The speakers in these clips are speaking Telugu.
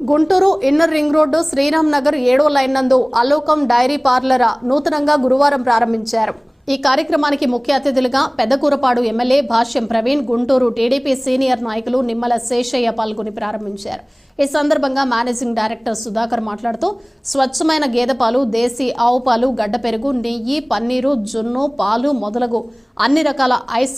Guntur inner ring road Sriram Nagar ఏడో లైన్ నందు అలోకం డైరీ పార్లర్ నూతనంగా గురువారం ప్రారంభించారు. ఈ కార్యక్రమానికి ముఖ్య అతిథులుగా Peddakurapadu MLA Bhashyam Praveen Guntur TDP senior నాయకులు నిమ్మల శేషయ్య పాల్గొని ప్రారంభించారు. ఈ సందర్భంగా మేనేజింగ్ డైరెక్టర్ సుధాకర్ మాట్లాడుతూ స్వచ్ఛమైన గేదె పాలు దేశీ ఆవు పాలు గడ్డ పెరుగు నెయ్యి పన్నీరు జున్ను పాలు మొదలగు అన్ని రకాల ఐస్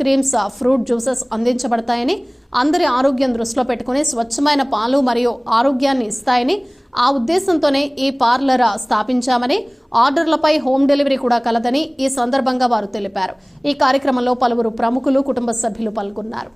క్రీమ్స్ ఫ్రూట్ జ్యూసెస్ అందించబడతాయని అందరి ఆరోగ్యం దృష్టిలో పెట్టుకుని స్వచ్ఛమైన పాలు మరియు ఆరోగ్యాన్ని ఇస్తాయని ఆ ఉద్దేశంతోనే ఈ పార్లర్ స్థాపించామని ఆర్డర్లపై హోమ్ డెలివరీ కూడా కలదని ఈ సందర్భంగా వారు తెలిపారు. ఈ కార్యక్రమంలో పలువురు ప్రముఖులు కుటుంబ సభ్యులు పాల్గొన్నారు.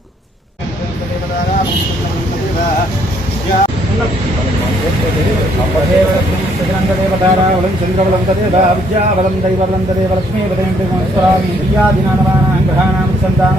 సంతాన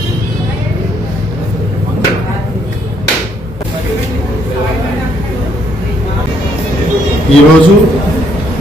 ఈరోజు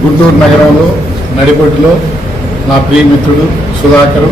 గుంటూరు నగరంలో నడిపొట్టులో నా ప్రియమిత్రుడు సుధాకర్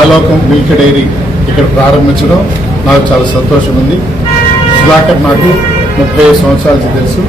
ఆలోకం మిల్క్ డైరీ ఇక్కడ ప్రారంభించడం నాకు చాలా సంతోషం ఉంది. సుధాకర్ నాకు ముప్పై సంవత్సరాలకి తెలుసు.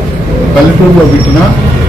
పల్లెటూరులో పుట్టిన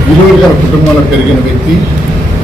విలువలు కుటుంబంలో పెరిగిన వ్యక్తి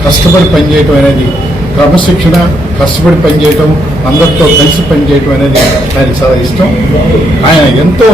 కష్టపడి పనిచేయటం అనేది క్రమశిక్షణ కష్టపడి పనిచేయటం అందరితో కలిసి పనిచేయటం అనేది ఆయనకు చాలా ఇష్టం. ఆయన ఎంతో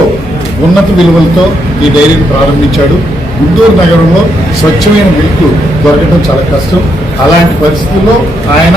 ఉన్నత విలువలతో ఈ డైరీని ప్రారంభించాడు. గుంటూరు నగరంలో స్వచ్ఛమైన మిల్క్ దొరకడం చాలా కష్టం. అలాంటి పరిస్థితుల్లో ఆయన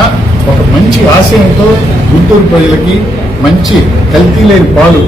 ఒక మంచి ఆశయంతో గుంటూరు ప్రజలకి మంచి కల్తీ లేని పాలు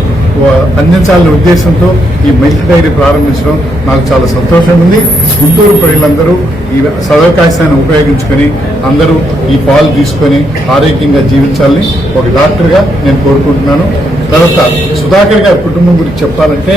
అందించాలనే ఉద్దేశంతో ఈ మిల్క్ డైరీ ప్రారంభించడం నాకు చాలా సంతోషంగా ఉంది. గుంటూరు ప్రజలందరూ ఈ సదవకాశాన్ని ఉపయోగించుకొని అందరూ ఈ పాలు తీసుకొని ఆరోగ్యంగా జీవించాలని ఒక డాక్టర్గా నేను కోరుకుంటున్నాను. తర్వాత సుధాకర్ గారి కుటుంబం గురించి చెప్పాలంటే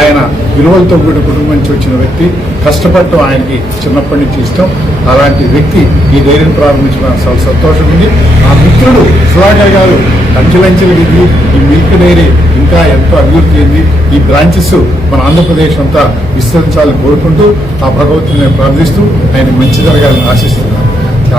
ఆయన విలువలతో కూడిన కుటుంబం నుంచి వచ్చిన వ్యక్తి కష్టపడటం ఆయనకి చిన్నప్పటి నుంచి ఇష్టం. అలాంటి వ్యక్తి ఈ డైరీని ప్రారంభించడం చాలా సంతోషం ఉంది. ఆ మిత్రుడు సుధాకర్ గారు అంచెలంచెలు ఇది ఈ మిల్క్ డైరీ ఇంకా ఎంతో అభివృద్ధి అయింది ఈ బ్రాంచెస్ మన ఆంధ్రప్రదేశ్ అంతా విస్తరించాలని కోరుకుంటూ ఆ భగవంతుని ప్రార్థిస్తూ ఆయన మంచి జరగాలని ఆశిస్తున్నాను.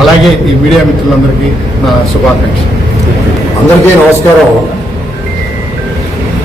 అలాగే ఈ మీడియా మిత్రులందరికీ నా శుభాకాంక్షలు. అందరికీ నమస్కారం.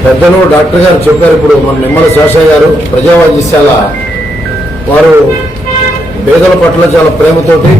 పెద్దలు డాక్టర్ గారు చెప్పారు ఇప్పుడు మన నిమ్మల శేషయ్య గారు ప్రజా వారు పేదల పట్ల చాలా ప్రేమతోటి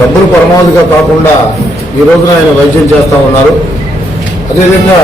డబ్బులు పరమావధిగా కాకుండా ఈ రోజున ఆయన వైద్యం చేస్తూ ఉన్నారు. అదేవిధంగా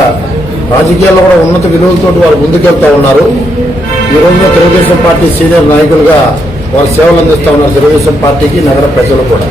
రాజకీయాల్లో కూడా ఉన్నత విలువలతో వారు ముందుకెళ్తా ఉన్నారు. ఈ రోజున తెలుగుదేశం పార్టీ సీనియర్ నాయకులుగా వారు సేవలు అందిస్తూ ఉన్నారు తెలుగుదేశం పార్టీకి నగర ప్రజలు కూడా.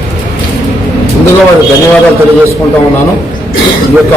ముందుగా వారికి ధన్యవాదాలు తెలియజేసుకుంటా ఉన్నాను. ఈ యొక్క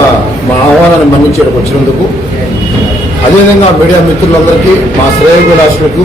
మా ఆహ్వానాన్ని మన్నించి ఇక్కడికి వచ్చినందుకు. అదేవిధంగా మీడియా మిత్రులందరికీ మా శ్రేయభిలాషులకు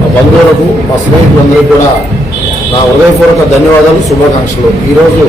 మా బంధువులకు మా స్నేహితులందరికీ కూడా నా హృదయపూర్వక ధన్యవాదాలు శుభాకాంక్షలు. ఈరోజు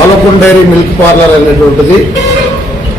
ఆలపూర్ డైరీ మిల్క్ పార్లర్ అనేటువంటిది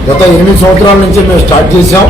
గత ఎనిమిది సంవత్సరాల నుంచి మేము స్టార్ట్ చేశాం.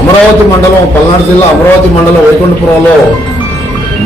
అమరావతి మండలం పల్నాడు జిల్లా అమరావతి మండలం వైకుంఠపురంలో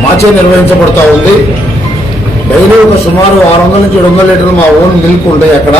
మాచే నిర్వహించబడతా ఉంది. డైలీ ఒక సుమారు ఆరు వందల నుంచి ఏడు వందల లీటర్లు మా ఓన్ మిల్క్ ఉంటాయి అక్కడ.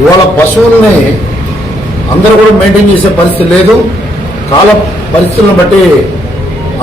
ఇవాళ పశువుల్ని అందరూ కూడా మెయింటైన్ చేసే పరిస్థితి లేదు. కాల పరిస్థితులను బట్టి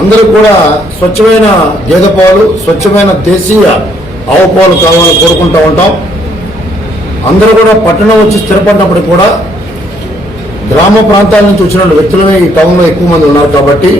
అందరూ కూడా స్వచ్ఛమైన గేదె పాలు స్వచ్ఛమైన దేశీయ ఆవు పాలు కావాలని కోరుకుంటూ ఉంటాం. అందరూ కూడా పట్టణం వచ్చి స్థిరపడినప్పటికీ కూడా గ్రామ ప్రాంతాల నుంచి వచ్చిన వ్యక్తులనే ఈ టౌన్లో ఎక్కువ మంది ఉన్నారు కాబట్టి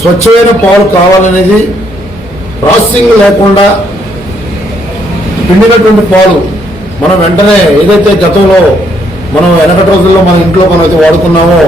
స్వచ్ఛమైన పాలు కావాలనేది ప్రాసెసింగ్ లేకుండా పిండినటువంటి పాలు మనం వెంటనే ఏదైతే గతంలో మనం వెనకటి రోజుల్లో మన ఇంట్లో మనం అయితే వాడుకున్నామో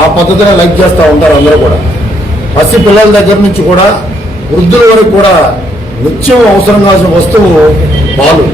ఆ పద్ధతిలో లైక్ చేస్తూ ఉంటారు అందరూ కూడా. పసి పిల్లల దగ్గర నుంచి కూడా వృద్ధుల వరకు కూడా నిత్యం అవసరం కావాల్సిన వస్తువు పాలు.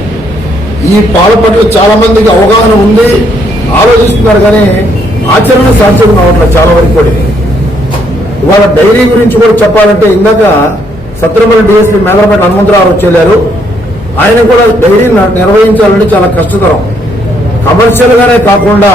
ఈ పాల పట్ల చాలామందికి అవగాహన ఉంది ఆలోచిస్తున్నారు కానీ ఆచరణ సాధ్యం కావట్లేదు చాలా వరకు కూడా. ఇవాళ డైరీ గురించి కూడా చెప్పాలంటే ఇందాక సత్రమల్లి డిఎస్పీ మేదరపేట హనుమంతరావు వచ్చి వెళ్ళారు ఆయన కూడా డైరీ నిర్వహించాలంటే చాలా కష్టతరం. కమర్షియల్ గానే కాకుండా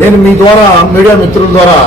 నేను మీ ద్వారా మీడియా మిత్రుల ద్వారా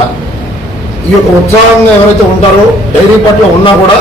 ఈ యొక్క ఉత్సాహంగా ఎవరైతే ఉంటారో డైరీ పట్ల ఉన్నా కూడా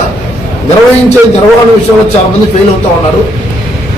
నిర్వహించే నిర్వహణ విషయంలో చాలా మంది ఫెయిల్ అవుతా ఉన్నారు.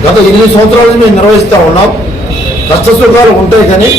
గత ఎనిమిది సంవత్సరాల నుంచి మేము నిర్వహిస్తూ ఉన్నాం. కష్ట సుఖాలు ఉంటాయి కానీ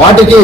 వాటికి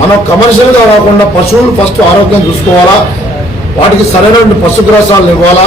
మనం కమర్షియల్గా రాకుండా పశువులు ఫస్ట్ ఆరోగ్యం చూసుకోవాలా? వాటికి సరైన పశుగ్రాసాలను ఇవ్వాలా?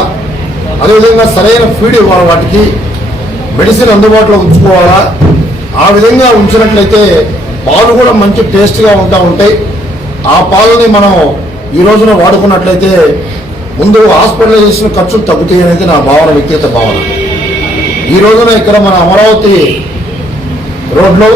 అదేవిధంగా సరైన ఫీడ్ ఇవ్వాలి వాటికి? మెడిసిన్ అందుబాటులో ఉంచుకోవాలా? ఆ విధంగా ఉంచినట్లయితే పాలు కూడా మంచి టేస్ట్గా ఉంటా ఉంటాయి. ఆ పాలని మనం ఈ రోజున వాడుకున్నట్లయితే ముందు హాస్పిటలైజేషన్ ఖర్చులు తగ్గుతాయి అనేది నా భావన వ్యక్తిగత భావన. ఈ రోజున ఇక్కడ మన అమరావతి రోడ్లో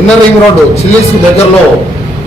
ఇన్నర్ రింగ్ రోడ్డు చిల్లీస్ దగ్గరలో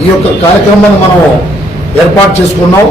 ఈ యొక్క కార్యక్రమాన్ని మనం ఏర్పాటు చేసుకున్నాం.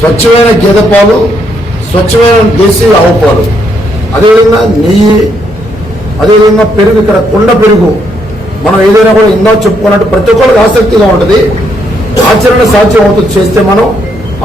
స్వచ్ఛమైన గేదె పాలు స్వచ్ఛమైన దేశీయ ఆవు పాలు అదేవిధంగా నెయ్యి అదేవిధంగా పెరుగు ఇక్కడ కుండ పెరుగు. మనం ఏదైనా కూడా ఇందా చెప్పుకున్నట్టు ప్రతి ఒక్కరికి ఆసక్తిగా ఉంటుంది. ఆచరణ సాధ్యం అవుతుంది చేస్తే మనం.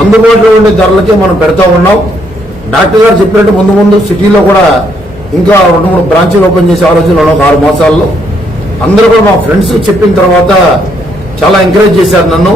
అందుబాటులో ఉండే ధరలకే మనం పెడతా ఉన్నాం. డాక్టర్ గారు చెప్పినట్టు ముందు ముందు సిటీలో కూడా ఇంకా రెండు మూడు బ్రాంచీలు ఓపెన్ చేసే ఆలోచనలో ఉన్నాం ఒక ఆరు మాసాల్లో. అందరూ కూడా మా ఫ్రెండ్స్ చెప్పిన తర్వాత చాలా ఎంకరేజ్ చేశారు నన్ను.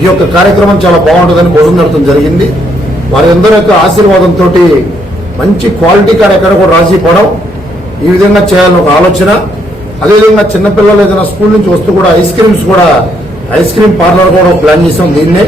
ఈ యొక్క కార్యక్రమం చాలా బాగుంటుందని భోజనం నడటం జరిగింది. వారి అందరి యొక్క ఆశీర్వాదంతో మంచి క్వాలిటీ కాడ ఎక్కడ కూడా రాజీ పడం ఈ విధంగా చేయాలని ఒక ఆలోచన. అదేవిధంగా చిన్నపిల్లలు ఏదైనా స్కూల్ నుంచి వస్తూ కూడా ఐస్ క్రీమ్స్ కూడా ఐస్ క్రీమ్ పార్లర్ కూడా ప్లాన్ చేసాం దీన్నే.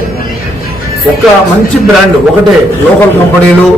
ఒక మంచి బ్రాండ్ ఒకటే లోకల్ కంపెనీలు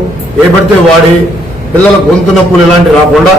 ఏ పడితే వాడి పిల్లల గొంతు నొప్పులు ఇలాంటివి రాకుండా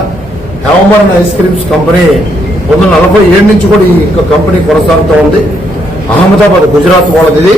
హేమమరన్ ఐస్ క్రీమ్స్ కంపెనీ పంతొమ్మిది నలభై ఏడు నుంచి కూడా ఈ కంపెనీ కొనసాగుతూ ఉంది. అహ్మదాబాద్ గుజరాత్ వాళ్ళది.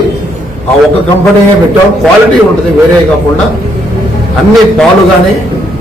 ఆ ఒక్క కంపెనీయే పెట్టాం. క్వాలిటీ ఉంటుంది వేరే కాకుండా. అన్ని పాలు కానీ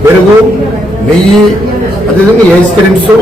పెరుగు నెయ్యి అదేవిధంగా ఐస్ క్రీమ్స్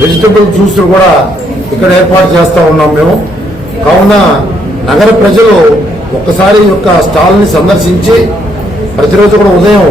వెజిటబుల్ జ్యూస్లు కూడా ఇక్కడ ఏర్పాటు చేస్తూ ఉన్నాం మేము. కావున నగర ప్రజలు ఒక్కసారి యొక్క స్టాల్ని సందర్శించి ప్రతిరోజు కూడా ఉదయం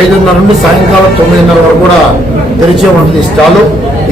ఐదున్నర నుండి సాయంకాలం తొమ్మిదిన్నర వరకు కూడా తెరిచే ఉంటుంది ఈ స్టాలు.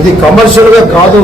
ఇది కమర్షియల్గా కాదు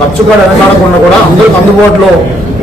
ఖర్చు కూడా వెనకాడకుండా కూడా అందరికి అందుబాటులో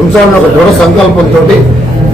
ఉంచాలని ఒక దృఢ సంకల్పంతో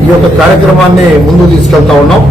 ఈ యొక్క కార్యక్రమాన్ని ముందుకు తీసుకెళ్తా ఉన్నాం.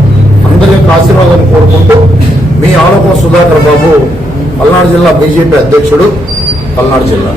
అందరి యొక్క ఆశీర్వాదాన్ని కోరుకుంటూ మీ ఆలోకం సుధాకర్ బాబు పల్నాడు జిల్లా బీజేపీ అధ్యక్షుడు పల్నాడు జిల్లా.